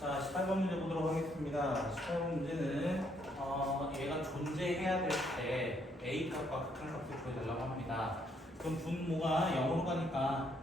자, 18번 문제 보도록 하겠습니다. 18번 문제는 어, 얘가 존재해야 될 때 a 값과 극한 값을 구해달라고 합니다. 그럼 분모가 0으로 가니까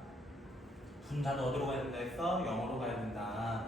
분자도 어디로 가야 된다 했어? 0으로 가야 된다.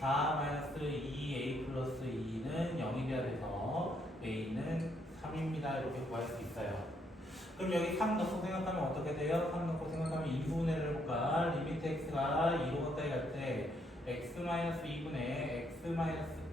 4-2a 플러스 2는 0이 돼야 돼서 a는 3입니다. 이렇게 구할 수 있어요. 그럼 여기 3 넣고 생각하면 어떻게 돼요? 3 넣고 생각하면 인수분해를 해볼까? 리미트 x가 2로 가까이 갈 때 x-2분의 x-1,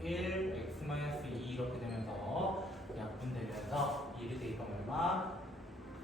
x-2 이렇게 되면서 약분되면서 1이 대입하면 얼마?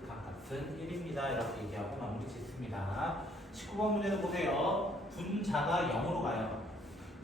각값은 1입니다. 이렇게 얘기하고 마무리 짓습니다. 19번 문제는 보세요. 분자가 0으로 가요.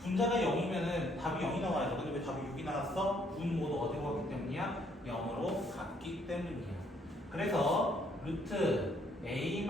분자가 0이면은 답이 0이 나와야 돼. 근데 왜 답이 6이 나왔어? 분모도 어디로 갔기 때문이야? 0으로 갔기 때문이야. 그래서 루트 a-2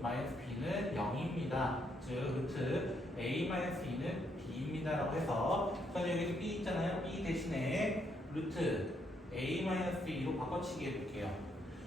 b는 0입니다. 즉 루트 a-2는 b입니다라고 해서 그래서 여기 b 있잖아요. b 대신에 루트 a-2로 바꿔치기 해볼게요.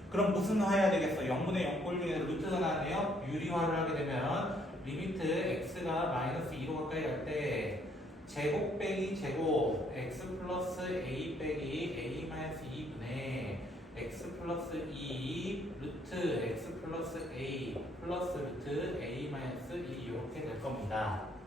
그럼 무슨 화 해야 되겠어? 0분의 0꼴 중에서 루트가 나왔네요. 유리화를 하게 되면 리미트 x가 마이너스 2로 가까이 갈 때 제곱 빼기 제곱 x 플러스 a 빼기 a 마이너스 2분의 x 플러스 2 루트 x 플러스 a 플러스 루트 a 마이너스 2 이렇게 될 겁니다.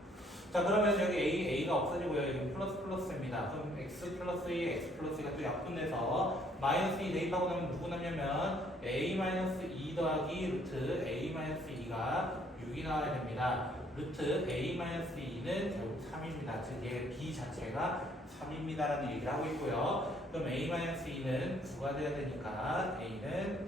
자 그러면 여기 a a가 없어지고요. 여기 플러스 플러스입니다. 그럼 x 플러스 2 x 플러스 2가 또 약분돼서 마이너스 2 대입하고 나면 누구 남냐면 a 마이너스 2 더하기 루트 a 마이너스 2가 6이 나와야 됩니다. 루트 a 마이너스 2는 결국 3입니다. 즉 얘 b 자체가 3입니다라는 얘기를 하고 있고요. 그럼 a 마이너스 2는 9가 돼야 되니까 a는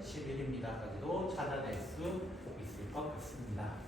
11입니다까지도 찾아낼 수 있을 것 같습니다.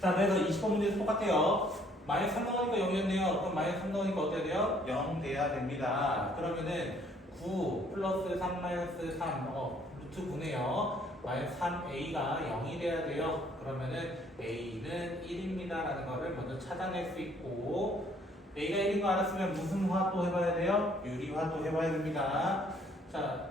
자, 그래서 20번 문제도 똑같아요. 마이너스 3 넣으니까 0이었네요. 그럼 마이너스 3 넣으니까 어때야 돼요? 0 돼야 됩니다. 그러면은 9 플러스 3 마이너스 3, 어, 루트 9네요. 마이너스 3a가 0이 돼야 돼요. 그러면은 a는 1입니다 라는 거를 먼저 찾아낼 수 있고 a가 1인 거 알았으면 무슨 화 또 해봐야 돼요? 유리화 또 해봐야 됩니다. 자,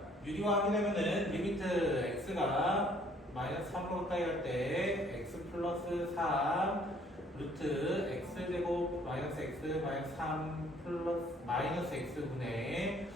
유리화 하게 되면은 리미트 x가 마이너스 3으로 가까이 갈때 x 플러스 3 루트 x 제곱 마이너스 x 마이너스 3 플러스 마이너스 x분의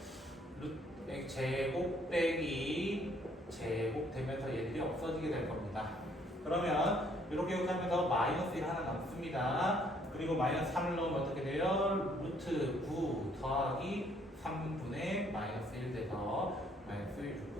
루트 제곱 빼기 제곱 되면서 얘들이 없어지게 될 겁니다. 그러면 이렇게 이렇게 하면서 마이너스 1 하나 남습니다. 그리고 마이너스 3을 넣으면 어떻게 돼요? 루트 9 더하기 3분의 마이너스 1 돼서 마이너스 6분의 1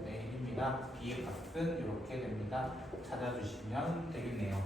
입니다. b의 값은 이렇게 됩니다. 찾아주시면 되겠네요.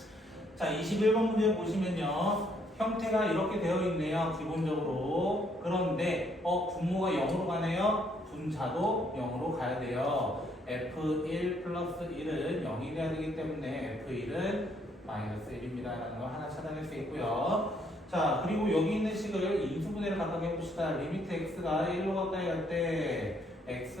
자, 21번 문제 보시면요. 형태가 이렇게 되어 있네요. 기본적으로. 그런데 어 분모가 0으로 가네요. 분자도 0으로 가야 돼요. f1 플러스 1은 0이 돼야 되기 때문에 f1은 마이너스 1입니다. 라는 걸 하나 찾아낼 수 있고요. 자, 그리고 여기 있는 식을 인수분해를 각각 해봅시다. 리미트 x가 1로 가까이 갈 때 x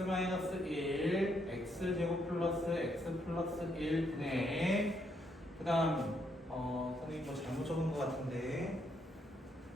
마이너스 1, x 제곱 플러스 x 플러스 1 분의 그 다음 어, 선생님 뭐 잘못 적은 것 같은데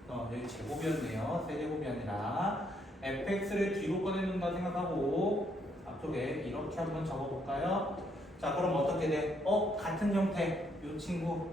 어, 여기 제곱이었네요. 세제곱이 아니라 fx를 뒤로 꺼내는다 생각하고 앞쪽에 이렇게 한번 적어볼까요? 자 그럼 어떻게 돼? 어? 같은 형태 요 친구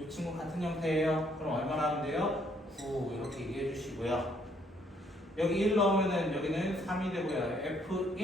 요 친구 같은 형태예요. 그럼 얼마나 하면 돼요? 9 이렇게 얘기해 주시고요. 여기 1 넣으면은 여기는 3이 되고요. F1,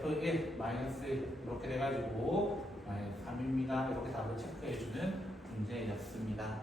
F1, 마이너스 1 이렇게 돼가지고 마이너스 3입니다. 이렇게 답을 체크해주는 문제였습니다.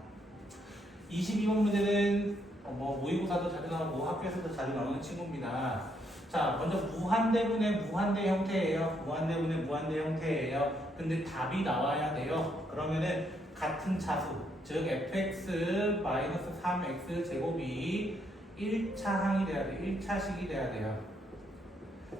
22번 문제는 어, 뭐 모의고사도 자주 나오고 학교에서도 자주 나오는 친구입니다. 자, 먼저 무한대분의 무한대 형태예요. 무한대분의 무한대 형태예요. 근데 답이 나와야 돼요. 그러면은 같은 차수, 즉 fx 3x 제곱이 1차 항이 돼야 돼. 1차식이 돼야 돼요.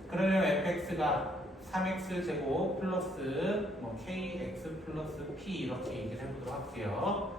그러려면 fx가 3x 제곱 플러스 뭐 kx 플러스 p 이렇게 얘기를 해보도록 할게요.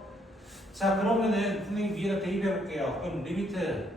자 그러면은 선생님 위에다 대입해 볼게요. 그럼 리미트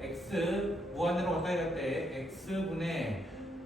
x 무한대로 가까이 갈 때 x분의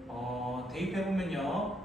어, 대입해 보면요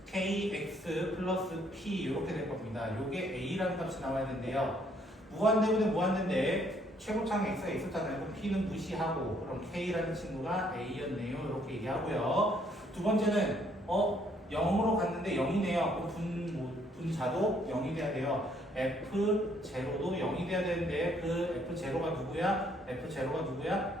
kx 플러스 p 이렇게 될 겁니다. 요게 a라는 값이 나와야 되는데요. 무한대분의 무한대인데 최고창에 x가 있었잖아요. p는 무시하고 그럼 k라는 친구가 a였네요. 이렇게 얘기하고요. 두 번째는 어 0으로 갔는데 0이네요. 그럼 분, 뭐, 분자도 0이 돼야 돼요. F0도 0이 돼야 되는데 그 F0가 누구야? F0가 누구야?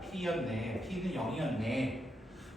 P였네. P는 0이었네.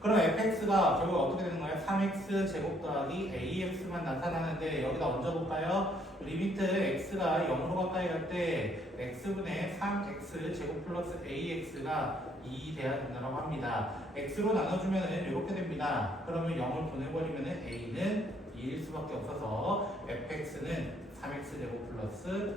그럼 fx가 결국 어떻게 되는 거야? 3x 제곱 더하기 ax만 나타나는데 여기다 얹어볼까요? 리미트 x가 0으로 가까이 갈 때 x분의 3x 제곱 플러스 ax가 2 돼야 된다고 합니다. x로 나눠주면 은 이렇게 됩니다. 그러면 0을 보내버리면 은 a는 2일 수밖에 없어서 fx는 3x 제곱 플러스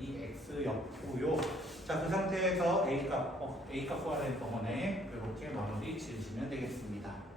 2x였고요. 자, 그 상태에서 a 값, 어, a 값 구하는 동안에 이렇게 마무리 지으시면 되겠습니다.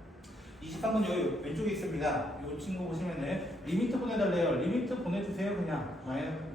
23번 여기 왼쪽에 있습니다. 이 친구 보시면은 리미트 보내달래요. 리미트 보내주세요. 그냥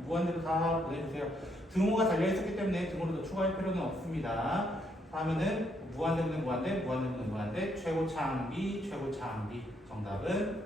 무한대로 다 보내주세요. 등호가 달려있었기 때문에 등호를 더 추가할 필요는 없습니다. 하면은 무한대분의 무한대, 무한대분의 무한대, 최고 창비, 최고 창비. 정답은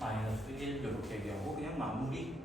마이너스 1 이렇게 얘기하고 그냥 마무리.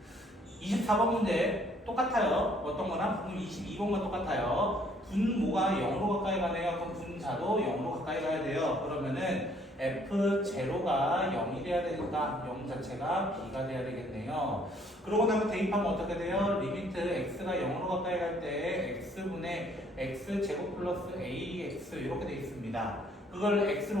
24번 문제 똑같아요. 어떤 거나 22번과 똑같아요. 분모가 0으로 가까이 가네요. 그럼 분자도 0으로 가까이 가야 돼요. 그러면은 F0가 0이 돼야 되니까 0 자체가 B가 돼야 되겠네요. 그러고 나면 대입하면 어떻게 돼요? 리미트 X가 0으로 가까이 갈 때 X분의 X 제곱 플러스 AX 이렇게 돼 있습니다. 그걸 X로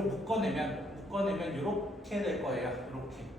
묶어내면 묶어내면 이렇게 될 거예요. 이렇게.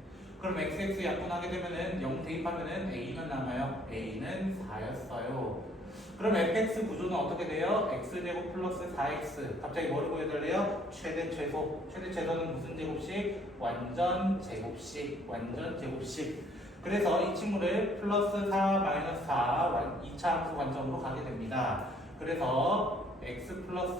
그럼 XX 약분하게 되면은 0 대입하면은 A만 남아요. A는 4였어요. 그럼 fx 구조는 어떻게 돼요? x제곱 플러스 4x 갑자기 뭐를 구해달래요? 최대 최소 최대 최소는 무슨 제곱식? 완전 제곱식 완전 제곱식 그래서 이 친구를 플러스 4 마이너스 4 2차 함수 관점으로 가게 됩니다 그래서 x 플러스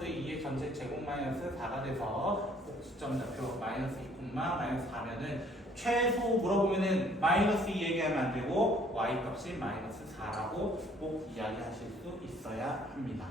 2의 전체 제곱 마이너스 4가 돼서 꼭지점 좌표 마이너스 2, 마이너스 4면은 최소 물어보면은 마이너스 2 얘기하면 안 되고 y 값이 마이너스 4라고 꼭 이야기하실 수 있어야 합니다.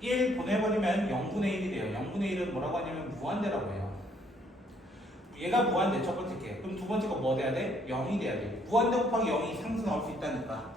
1 보내버리면 0분의 1이 돼요. 0분의 1은 뭐라고 하냐면 무한대라고 해요. 얘가 무한대 첫 번째 게. 그럼 두 번째 거뭐 돼야 돼? 0이 돼야 돼. 무한대 곱하기 0이 상수 나올 수 있다니까.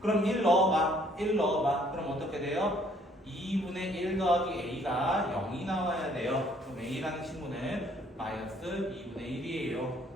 그럼 1 넣어봐. 1 넣어봐. 그럼 어떻게 돼요? 2분의 1 더하기 a가 0이 나와야 돼요. 그럼 a라는 친구는 마이너스 2분의 1이에요.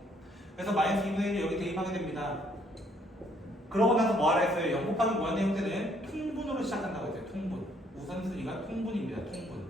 그래서 마이너스 2분의 1을 여기 대입하게 됩니다. 그러고 나서 뭐 하라 했어요? 0 곱하기 무한대 형태는 통분으로 시작한다고 했어요. 통분. 우선순위가 통분입니다. 통분.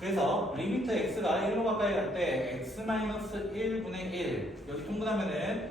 그래서 리미트 x가 1로 가까이 갈 때 x 마이너스 1분의 1 여기 통분하면은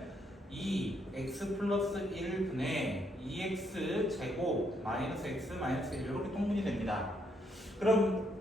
2 x 플러스 1분의 2x 제곱 마이너스 x 마이너스 1 이렇게 통분이 됩니다. 그럼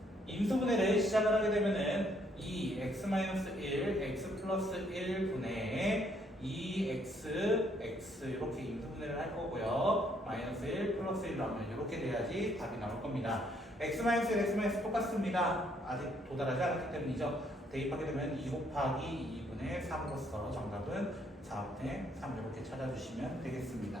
임수분해를 시작을 하게 되면은 2 x 마이너스 1 x 플러스 1분의 2x x 이렇게 임수분해를 할 거고요. 마이너스 1 플러스 1로 하면 이렇게 돼야지 답이 나올 겁니다. x 마이너스 1 x 마이너스 똑같습니다. 아직 도달하지 않았기 때문이죠. 대입하게 되면 2 곱하기 2분의 3으로서 정답은 4분의 3 이렇게 찾아주시면 되겠습니다.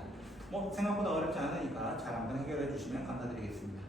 뭐 생각보다 어렵지 않으니까 잘 한번 해결해 주시면 감사드리겠습니다.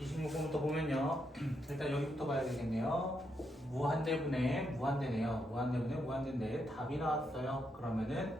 26번부터 보면요. 일단 여기부터 봐야 되겠네요. 무한대분의 무한대네요. 무한대분의 무한대인데 답이 나왔어요. 그러면은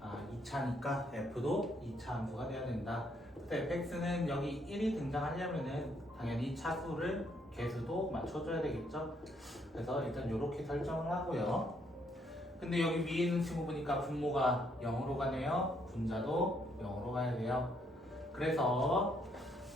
아, 2차니까 f도 2차 함수가 돼야 된다. 그래서 fx는 여기 1이 등장하려면은 당연히 차수를 개수도 맞춰줘야 되겠죠. 그래서 일단 이렇게 설정을 하고요. 근데 여기 위에 있는 친구 보니까 분모가 0으로 가네요. 분자도 0으로 가야 돼요. 그래서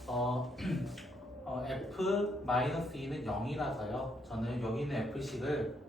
어, 어, f-2는 0이라서요. 저는 여기 있는 f식을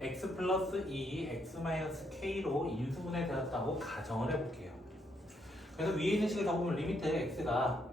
x 플러스 2, x 마이너스 k로 인수분해 되었다고 가정을 해볼게요. 그래서 위에 있는 식을 적으면 리미트 x가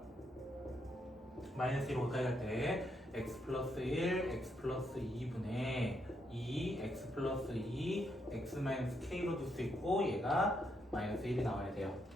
마이너스 1로 가까이 갈 때 x 플러스 1, x 플러스 2분의 2, x 플러스 2, x 마이너스 k로 둘 수 있고 얘가 마이너스 1이 나와야 돼요.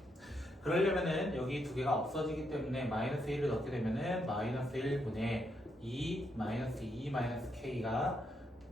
그러려면은 여기 두 개가 없어지기 때문에 마이너스 1을 넣게 되면은 마이너스 1분의 2 마이너스 2 마이너스 k가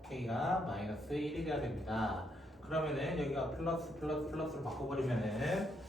k가 마이너스 1이 돼야 됩니다. 그러면은 여기가 플러스 플러스 플러스로 바꿔버리면은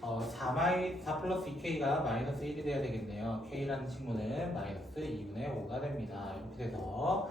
어, 4, 마이, 4 플러스 2k가 마이너스 1이 돼야 되겠네요. k라는 친구는 마이너스 2분의 5가 됩니다. 이렇게 돼서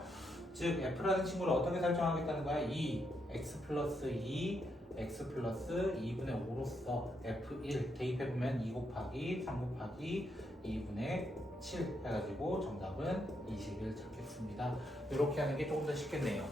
즉 f라는 친구를 어떻게 설정하겠다는 거야? 2 x 플러스 2 x 플러스 2분의 5로서 f1 대입해보면 2 곱하기 3 곱하기 2분의 7 해가지고 정답은 21 찾겠습니다. 이렇게 하는 게 조금 더 쉽겠네요.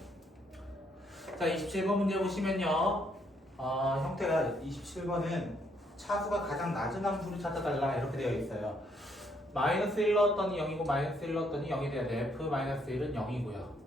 자, 27번 문제 보시면요. 어, 형태가 27번은 차수가 가장 낮은 함수를 찾아달라 이렇게 되어 있어요. 마이너스 1 넣었더니 0이고 마이너스 1 넣었더니 0이 돼야 돼. F 마이너스 1은 0이고요.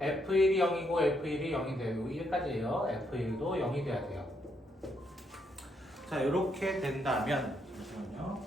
F1이 0이고 F1이 0이 되고 1까지예요. F1도 0이 돼야 돼요. 자, 이렇게 된다면 잠시만요.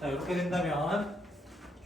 자, 이렇게 된다면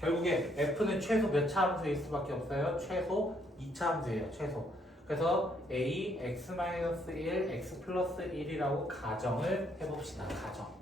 결국에 F는 최소 몇 차 함수일 수밖에 없어요? 최소 2차 함수예요. 최소. 그래서 A, X-1, X 플러스 1이라고 가정을 해봅시다. 가정.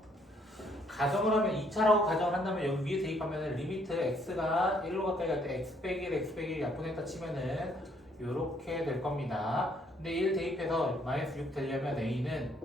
가정을 하면 2차라고 가정을 한다면 여기 위에 대입하면 리미트 X가 1로 가까이 갈 때 X 빼기 1, X 빼기 1 약분했다 치면은 이렇게 될 겁니다. 근데 1 대입해서 마이너스 6 되려면 A는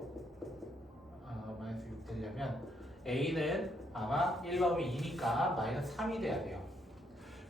아, 마이너스 6 되려면 A는 아마 1 넣으면 2니까 마이너스 3이 돼야 돼요.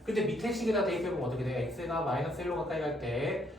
근데 밑에 식에다 대입해보면 어떻게 돼요? X가 마이너스 1로 가까이 갈 때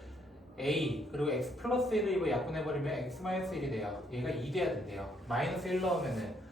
A 그리고 X 플러스 1을 이거 약분해버리면 X 마이너스 1이 돼요. 얘가 2 돼야 된대요. 마이너스 1 넣으면은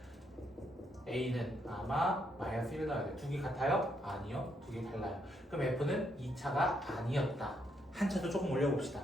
A는 아마 마이너스 1 넣어야 돼요. 두개 같아요? 아니요. 두 개 달라요. 그럼 F는 2차가 아니었다. 한 차도 조금 올려봅시다.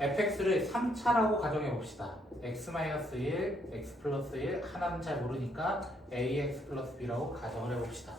fx를 3차라고 가정해봅시다. x-1, x 플러스 1, 하나는 잘 모르니까 ax 플러스 b라고 가정을 해봅시다.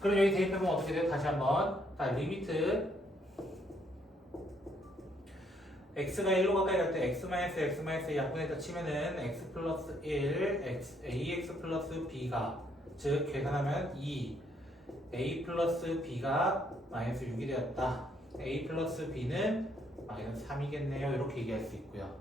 그럼 여기 대입해보면 어떻게 돼요? 다시 한번. 자, 리미트 x가 1로 가까이 갈 때 x x 마이너스 약분해서 치면은 x 플러스 1, x, ax 플러스 b가 즉 계산하면 2 a 플러스 b가 마이너스 6이 되었다. a 플러스 b는 마이너스 3이겠네요. 이렇게 얘기할 수 있고요.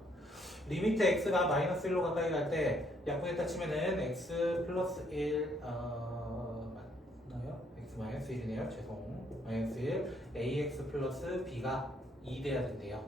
리미트 x가 마이너스 1로 가까이 갈 때 약분했다 치면은 x 플러스 1 어, 맞나요? x 마이너스 1이네요. 죄송. 마이너스 1 ax 플러스 b가 2 돼야 된대요.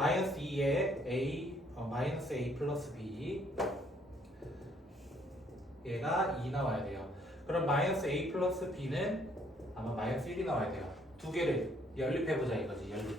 마이너스 2에 a 어, 마이너스 a 플러스 b 얘가 2 나와야 돼요. 그럼 마이너스 a 플러스 b는 아마 마이너스 1이 나와야 돼요. 두 개를 연립해보자 이거지 연립.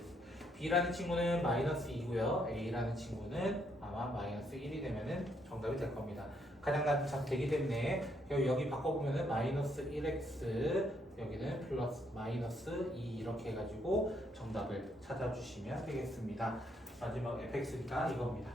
b라는 친구는 마이너스 2고요. a라는 친구는 아마 마이너스 1이 되면은 정답이 될 겁니다. 가장 낮은 차 되기 때문에 여기 바꿔보면은 마이너스 1x 여기는 플러스 마이너스 2 이렇게 해가지고 정답을 찾아주시면 되겠습니다. 마지막 fx니까 이겁니다.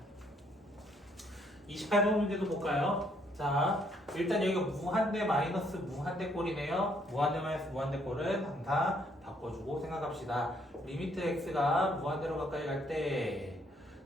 28번 문제도 볼까요? 자, 일단 여기가 무한대 마이너스 무한대 꼴이네요. 무한대 마이너스 무한대 꼴은 항상 바꿔주고 생각합시다. 리미트 x가 무한대로 가까이 갈 때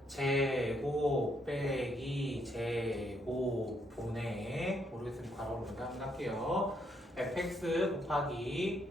제곱 빼기 제곱 분의 모르겠으면 괄호로 먼저 한번 할게요. Fx 곱하기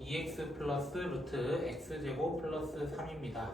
2x 플러스 루트 x제곱 플러스 3입니다.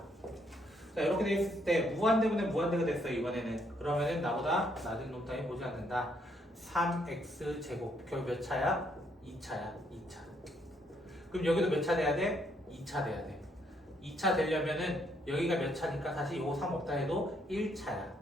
자 이렇게 돼 있을 때 무한대분의 무한대가 됐어요 이번에는. 그러면은 나보다 낮은 놈 따위 보지 않는다. 3x 제곱. 결국 몇 차야? 2차야 2차. 그럼 여기도 몇 차 돼야 돼? 2차 돼야 돼. 2차 되려면은 여기가 몇 차니까 사실 요거 3 없다 해도 1차야.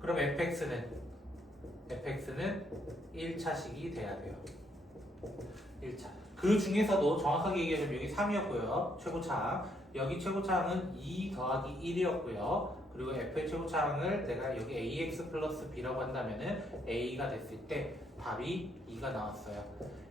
그럼 fx는? fx는 1차식이 돼야 돼요 1차 그 중에서도 정확하게 얘기하면 여기 3이었고요 최고차항 여기 최고차항은 2 더하기 1이었고요. 그리고 f의 최고차항을 내가 여기 ax 플러스 b라고 한다면은 a가 됐을 때 답이 2가 나왔어요.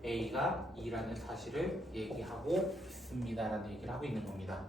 a가 2라는 사실을 얘기하고 있습니다라는 얘기를 하고 있는 겁니다.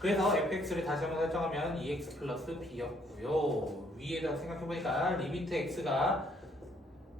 그래서 fx를 다시 한번 설정하면 2x 플러스 b였고요. 위에다 생각해보니까 리미트 x가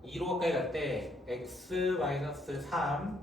2로 가까이 갈 때 x 마이너스 3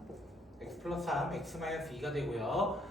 x 플러스 3 x 마이너스 2가 되고요.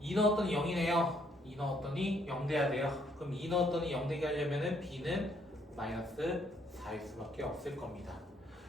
2 넣었더니 0이네요. 2 넣었더니 0 돼야 돼요. 그럼 2 넣었더니 0 되게 하려면은 b는 마이너스 4일 수밖에 없을 겁니다.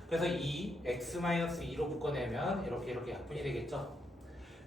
그래서 2, x 마이너스 2로 묶어내면 이렇게 이렇게 약분이 되겠죠.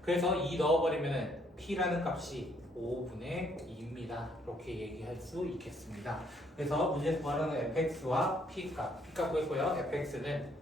그래서 2 넣어버리면은 p라는 값이 5분의 2입니다. 이렇게 얘기할 수 있겠습니다. 그래서 문제에서 말하는 fx와 p 값, p 값 구했고요. fx는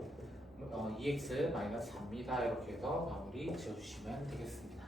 어, 2x 마이너스 4입니다. 이렇게 해서 마무리 지어주시면 되겠습니다.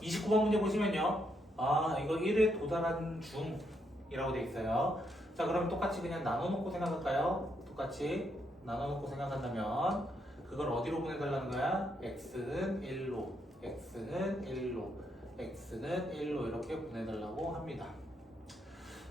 29번 문제 보시면요. 아, 이거 1에 도달한 중이라고 돼 있어요. 자, 그럼 똑같이 그냥 나눠놓고 생각할까요? 똑같이 나눠놓고 생각한다면 그걸 어디로 보내달라는 거야? x는 1로, x는 1로, x는 1로 이렇게 보내달라고 합니다.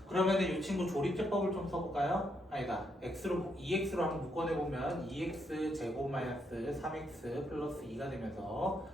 그러면 이 친구 조립제법을 좀 써볼까요? 아니다. x로 2x로 한번 묶어내보면 2x 제곱 마이너스 3x 플러스 2가 되면서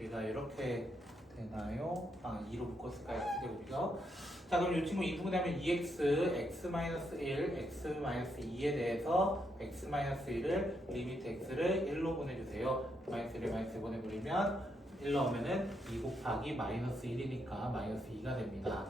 얘가 이렇게 되나요? 아 2로 묶었을까요? x제곱이죠. 자 그럼 이 친구 이분하면 2x x 마이너스 1 x 마이너스 2에 대해서 x 마이너스 1을 리미트 x를 1로 보내주세요. 마이너스 1을 마이너스 1 보내버리면 1 넣으면은 2 곱하기 마이너스 1이니까 마이너스 2가 됩니다.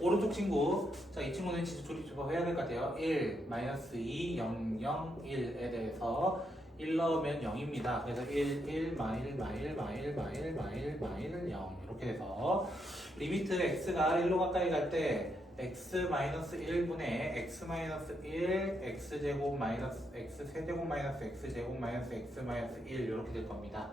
오른쪽 친구, 자, 이 친구는 진짜 조립제법 해야 될 것 같아요. 1, 마이너스 2, 0, 0, 1에 대해서 1 넣으면 0입니다. 그래서 1, 1, 마일, 마일, 마일, 마일, 마일, 마일, 0. 이렇게 돼서 리미트 x가 1로 가까이 갈 때 x 마이너스 1분의 x 마이너스 1, x 제곱 마이너스 x 세제곱 마이너스 x 제곱 마이너스 x 마이너스 1 이렇게 될 겁니다.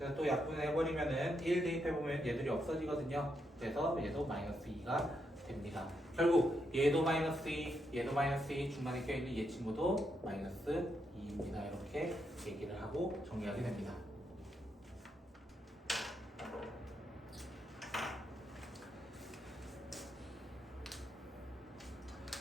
그래서 또 약분을 해버리면은 1 대입해보면 얘들이 없어지거든요. 그래서 얘도 마이너스 2가 됩니다. 결국 얘도 마이너스 2, 얘도 마이너스 2, 중간에 껴있는 얘 친구도 마이너스 2입니다. 이렇게 얘기를 하고 정리하게 됩니다.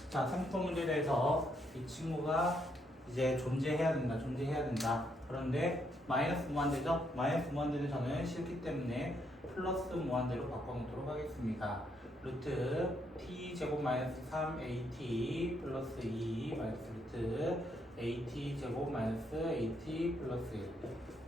자, 상품 문제에 대해서 이 친구가 이제 존재해야 된다, 존재해야 된다. 그런데 마이너스 무한대죠? 마이너스 무한대는 저는 싫기 때문에 플러스 무한대로 바꿔놓도록 하겠습니다. 루트 t 제곱 마이너스 3at 플러스 2 마이너스 루트 at 제곱 마이너스 at 플러스 1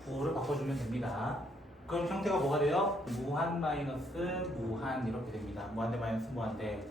9를 바꿔주면 됩니다. 그럼 형태가 뭐가 돼요? 무한 마이너스 무한 이렇게 됩니다. 무한대 마이너스 무한대.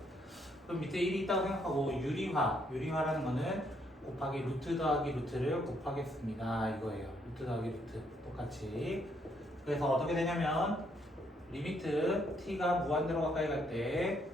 그럼 밑에 1이 있다고 생각하고 유리화, 유리화라는 거는 곱하기 루트 더하기 루트를 곱하겠습니다. 이거예요. 루트 더하기 루트 똑같이. 그래서 어떻게 되냐면 리미트 t가 무한대로 가까이 갈 때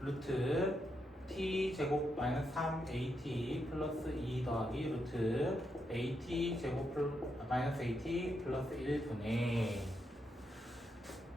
루트 t 제곱 마이너스 3at 플러스 2 더하기 루트 at 제곱 플- 마이너스 at 플러스 1분의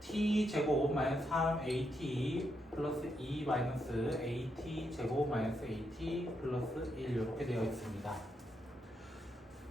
t 제곱 마이너스 3at 플러스 2 마이너스 at 제곱 마이너스 at 플러스 1 이렇게 되어 있습니다.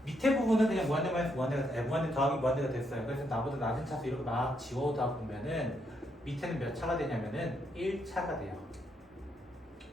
밑에 부분은 그냥 무한대 마이너스 무한대가 에, 무한대 더하기 무한대가 됐어요. 그래서 나보다 낮은 차수 이렇게 막 지워다 보면은 밑에는 몇 차가 되냐면은 1차가 돼요.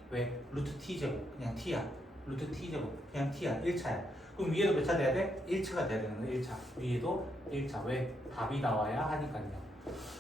왜? 루트 t 제곱 그냥 t야. 루트 t 제곱 그냥 t야. 1차야. 그럼 위에도 몇 차 돼야 돼? 1차가 돼야 되는 거야. 1차. 위에도 1차. 왜? 답이 나와야 하니까요.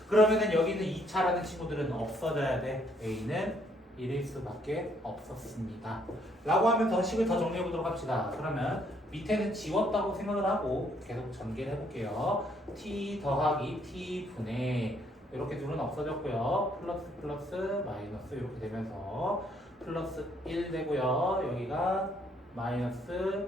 그러면은 여기는 2차라는 친구들은 없어져야 돼. A는 1일 수밖에 없었습니다. 라고 하면서 식을 더 정리해 보도록 합시다. 그러면 밑에는 지웠다고 생각을 하고 계속 전개를 해볼게요. t 더하기 t 분의 이렇게 둘은 없어졌고요. 플러스 플러스 마이너스 이렇게 되면서 플러스 1 되고요. 여기가 마이너스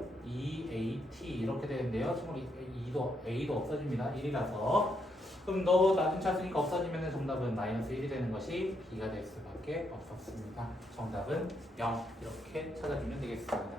2at 이렇게 되는데요. 참고로 2도 a도 없어집니다. 1이라서 그럼 너 낮은 차수니까 없어지면 정답은 마이너스 1이 되는 것이 b가 될 수밖에 없었습니다. 정답은 0 이렇게 찾아주면 되겠습니다.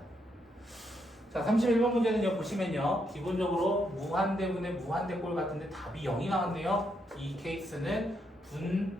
자, 31번 문제는요, 보시면요, 기본적으로 무한대분의 무한대꼴 같은데 답이 0이 나왔네요. 이 케이스는 분,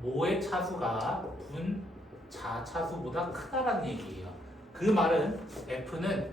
모의 차수가 분, 자 차수보다 크다라는 얘기예요. 그 말은 F는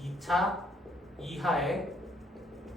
2차 이하의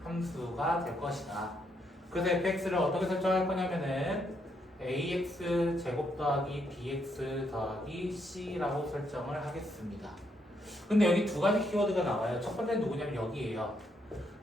함수가 될 것이다. 그래서 fx를 어떻게 설정할 거냐면은 ax 제곱 더하기 bx 더하기 c라고 설정을 하겠습니다. 근데 여기 두 가지 키워드가 나와요. 첫 번째는 누구냐면 여기에요.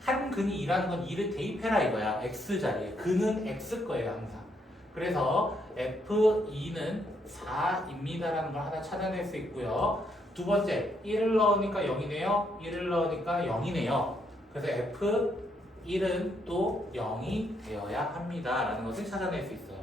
한 근이 2라는 건 2를 대입해라 이거야. x 자리에. 근은 x 거예요 항상. 그래서 f2는 4입니다라는 걸 하나 찾아낼 수 있고요. 두 번째 1을 넣으니까 0이네요. 1을 넣으니까 0이네요. 그래서 f 1은 또 0이 되어야 합니다. 라는 것을 찾아낼 수 있어요.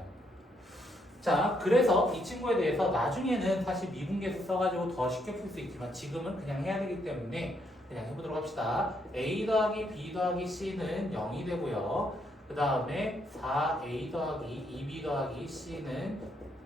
자, 그래서 이 친구에 대해서 나중에는 사실 미분계수 써가지고 더 쉽게 풀 수 있지만 지금은 그냥 해야 되기 때문에 그냥 해보도록 합시다. a 더하기 b 더하기 c는 0이 되고요. 그 다음에 4a 더하기 2b 더하기 c는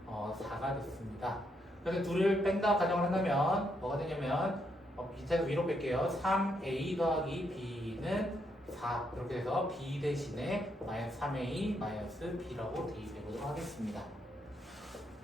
어, 4가 됐습니다. 그래서 둘을 뺀다 가정을 한다면 뭐가 되냐면 어, 밑에서 위로 뺄게요. 3a 더하기 b는 4 이렇게 돼서 b 대신에 마이너스 3a 마이너스 b라고 대입해 보도록 하겠습니다.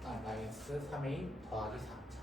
아, 마이너스 3a 더하기 4 자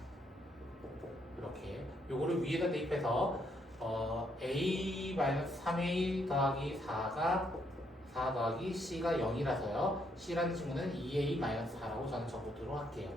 이렇게 요거를 위에다 대입해서 어, a 마이너스 3a 더하기 4가 4 더하기 c가 0이라서요. c라는 친구는 2a 마이너스 4라고 저는 적어두도록 할게요.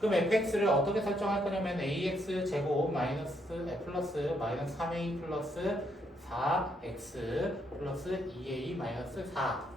그럼 fx를 어떻게 설정할 거냐면 ax 제곱 마이너스 에, 플러스 마이너스 3a 플러스 4x 플러스 2a 마이너스 4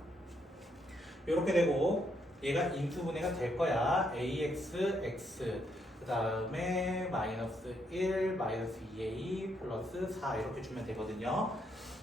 이렇게 되고 얘가 인수분해가 될 거야. Ax x 그 다음에 마이너스 1 마이너스 2a 플러스 4 이렇게 주면 되거든요.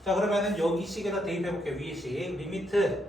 자 그러면은 여기 식에다 대입해 볼게요. 위에 식. 리미트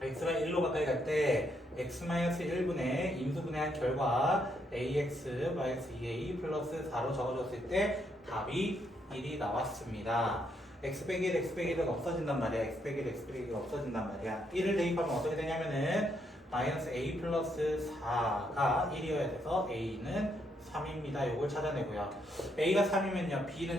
x가 1로 가까이 갈 때 x-1분의 임수분해한 결과 ax-2a 플러스 4로 적어줬을 때 답이 1이 나왔습니다. x 빼기 1, x 빼기 1은 없어진단 말이야. x 빼기 1, x 빼기 1은 없어진단 말이야. 1을 대입하면 어떻게 되냐면은 마이너스 a 플러스 4가 1이어야 돼서 a는 3입니다. 요걸 찾아내고요. a가 3이면요. b는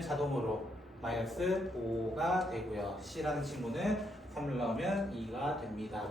자동으로 마이너스 5가 되고요. c라는 친구는 3을 넣으면 2가 됩니다.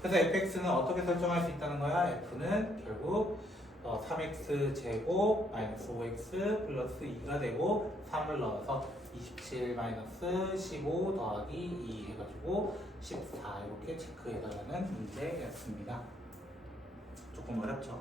그래서 fx는 어떻게 설정할 수 있다는 거야? f는 결국 어, 3x 제곱 마이너스 5x 플러스 2가 되고 3을 넣어서 27 마이너스 15 더하기 2 해가지고 14 이렇게 체크해달라는 문제였습니다. 조금 어렵죠?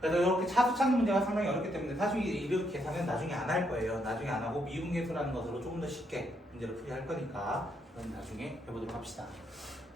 그래서 이렇게 차수 찾는 문제가 상당히 어렵기 때문에 사실 이런 계산은 나중에 안 할 거예요. 나중에 안 하고 미분계수라는 것으로 조금 더 쉽게 문제를 풀이할 거니까 그건 나중에 해보도록 합시다.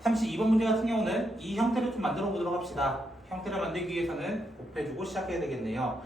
32번 문제 같은 경우는 이 형태를 좀 만들어 보도록 합시다. 형태를 만들기 위해서는 곱해주고 시작해야 되겠네요.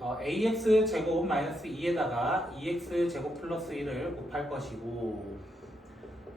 어, ax 제곱 마이너스 2에다가 2x 제곱 플러스 1을 곱할 것이고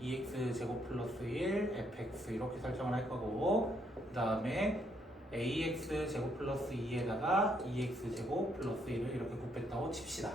2x 제곱 플러스 1 fx 이렇게 설정을 할 거고 그 다음에 ax 제곱 플러스 2에다가 2x 제곱 플러스 1을 이렇게 곱했다고 칩시다.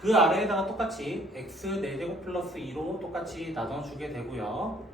그 아래에다가 똑같이 x 4제곱 플러스 2로 똑같이 나눠주게 되고요.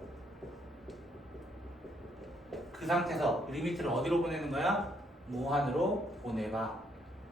그 상태에서 리미트를 어디로 보내는 거야? 무한으로 보내봐.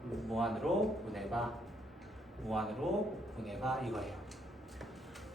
무한으로 보내봐. 무한으로 보내봐 이거예요.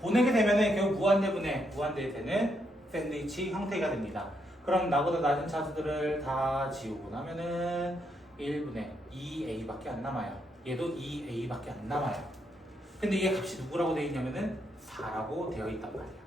보내게 되면은 결국 무한대분해, 무한대되는 샌드위치 형태가 됩니다. 그럼 나보다 낮은 차수들을 다 지우고 나면은 1분의 2a밖에 안 남아요. 얘도 2a밖에 안 남아요. 근데 얘 값이 누구라고 되어 있냐면은 4라고 되어 있단 말이야.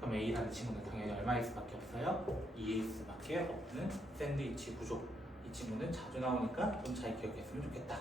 그럼 a라는 친구는 당연히 얼마일 수밖에 없어요? 2일 수 밖에 없는 샌드위치 구조. 이 친구는 자주 나오니까 좀 잘 기억했으면 좋겠다.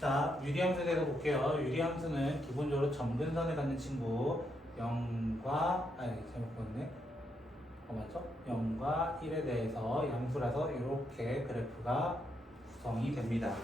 자, 유리함수에 대해서 볼게요. 유리함수는 기본적으로 점근선을 갖는 친구 0과 아니 잘못 보았네. 어 맞죠? 0과 1에 대해서 양수라서 이렇게 그래프가 구성이 됩니다.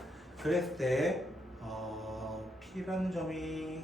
그랬을 때 어, P라는 점이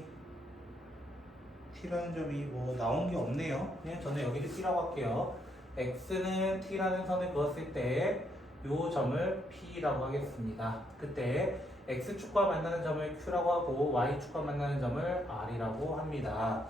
T라는 점이 뭐 나온 게 없네요. 그냥 저는 여기를 T라고 할게요. X는 T라는 선을 그었을 때 이 점을 P라고 하겠습니다. 그때 X축과 만나는 점을 Q라고 하고 Y축과 만나는 점을 R이라고 합니다.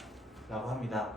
라고 합니다.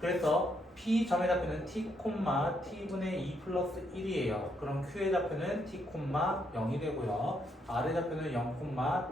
그래서 P 점의 좌표는 T, T분의 2 플러스 1이에요. 그럼 Q의 좌표는 T, 0이 되고요. R의 좌표는 0,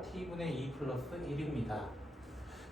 T분의 2 플러스 1입니다.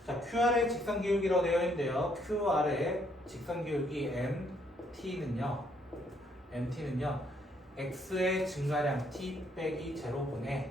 자, QR의 직선기울기라고 되어 있는데요. QR의 직선기울기 MT는요. MT는요. X의 증가량 T 빼기 0분의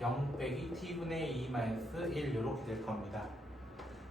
0 빼기 T분의 2 마이너스 1 이렇게 될 겁니다.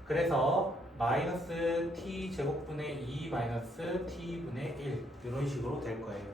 그래서 마이너스 t 제곱분의 2 마이너스 t분의 1 이런 식으로 될 거예요.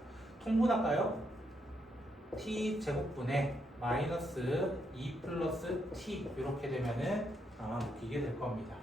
통분할까요? t 제곱분의 마이너스 2 플러스 t 이렇게 되면은 아마 웃기게 될 겁니다.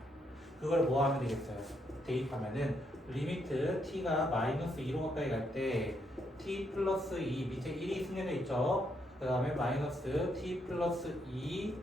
그걸 뭐 하면 되겠어요? 대입하면은 리미트 t가 마이너스 2로 가까이 갈 때 t 플러스 2 밑에 1이 승려져 있죠? 그 다음에 마이너스 t 플러스 2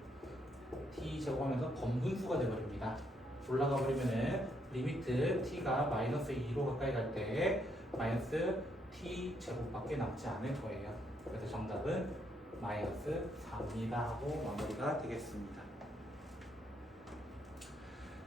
t 제곱하면서 번분수가 되버립니다. 올라가 버리면은 리미트 t가 마이너스 2로 가까이 갈 때 마이너스 t 제곱밖에 남지 않을 거예요. 그래서 정답은 마이너스 4입니다 하고 마무리가 되겠습니다.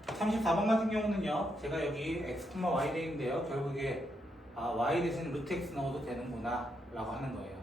34번 같은 경우는요. 제가 여기 x, y 돼 있는데요. 결국에 아, y 대신 루트 x 넣어도 되는구나 라고 하는 거예요.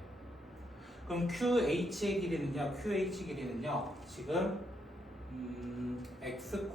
그럼 QH의 길이는요. QH 길이는요. 지금 음, x,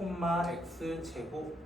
x 제곱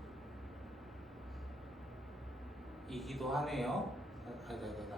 이기도 하네요. 아, 아, 아,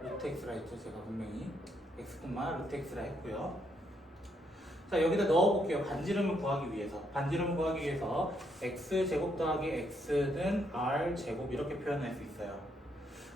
아, 루트 x라 했죠. 제가 분명히 x, 루트 x라 했고요. 자 여기다 넣어볼게요. 반지름을 구하기 위해서. 반지름을 구하기 위해서 x 제곱 더하기 x는 r 제곱 이렇게 표현할 수 있어요.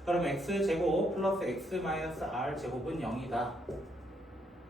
그럼 x 제곱 플러스 x 마이너스 r 제곱은 0이다.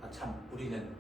아 참 우리는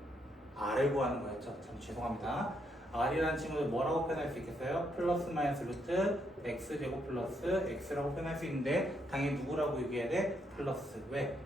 r을 구하는 거였죠. 참 죄송합니다. R이라는 친구를 뭐라고 표현할 수 있겠어요? 플러스 마이너스 루트 x 제곱 플러스 x라고 표현할 수 있는데 당연히 누구라고 얘기해야 돼? 플러스 왜?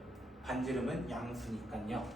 반지름은 양수니까요.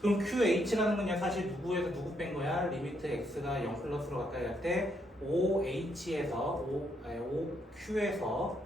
그럼 QH라는 건요 사실 누구에서 누구 뺀 거야? 리미트 x가 0 플러스로 가까이 갈때 OH에서 O, 아니, OQ에서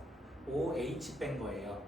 OH 뺀 거예요.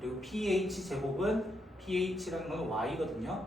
그리고 PH 제곱은 PH라는 건 Y거든요.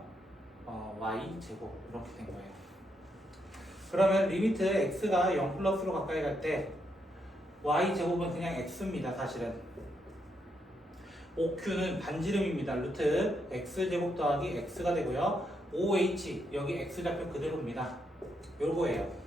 어, Y 제곱 이렇게 된 거예요. 그러면 리미트 x가 0 플러스로 가까이 갈 때 y 제곱은 그냥 x입니다. 사실은 OQ는 반지름입니다. 루트 x 제곱 더하기 x가 되고요. OH 여기 x 좌표 그대로입니다. 요거예요.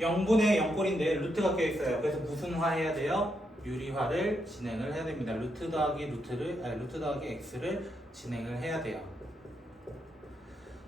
0분의 0꼴인데 루트가 껴있어요. 그래서 무슨 화 해야 돼요? 유리화를 진행을 해야 됩니다. 루트 더하기 루트를 아니 루트 더하기 x를 진행을 해야 돼요.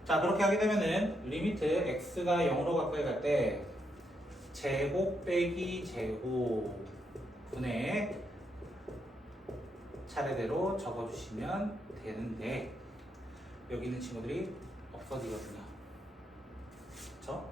자 그렇게 하게 되면은 리미트 x가 0으로 가까이 갈 때 제곱 빼기 제곱 분의 차례대로 적어주시면 되는데 여기 있는 친구들이 없어지거든요. 그렇죠?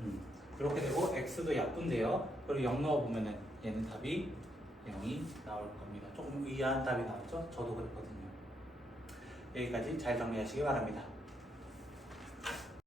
음, 이렇게 되고 x도 약분돼요. 그리고 0 넣어보면은 얘는 답이 0이 나올 겁니다. 조금 의아한 답이 나왔죠? 저도 그랬거든요. 여기까지 잘 정리하시기 바랍니다.